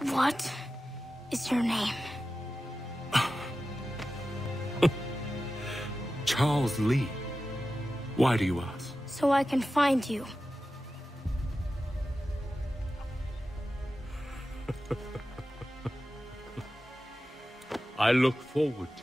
What is your name? Charles Lee. Why do you ask? So I can find you. I look forward to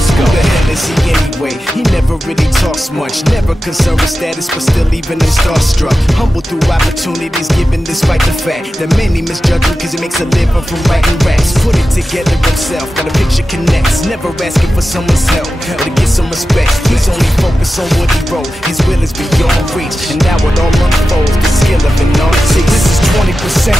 Who the hell is he anyway? He never really talks much, never concerned with status, but still even him starstruck. Humble through opportunities given despite the fact that many misjudge him cause he makes a living from writing raps. Put it together himself, got a picture connects, never asking for someone's help or to get some respect. He's only focused on what he wrote, his will is beyond reach, and now it all unfolds. The skill of an artist. This is 20%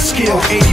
skill, 80%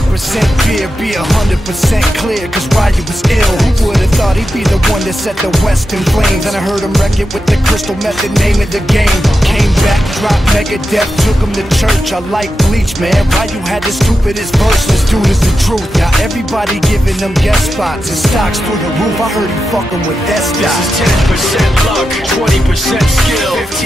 fear, be 100% clear, cause Ryu was ill. Who would've thought he'd be the one that set the West in flames? And I heard him wreck it with the crystal method, name of the game. Came back, dropped Megadeth, took him to church. I like Bleach, man. Ryu had the stupidest verse, this dude is the truth. Now everybody giving them guest spots and stocks through the roof. I heard he fucking with that This is 10% luck, 20% skill, 15%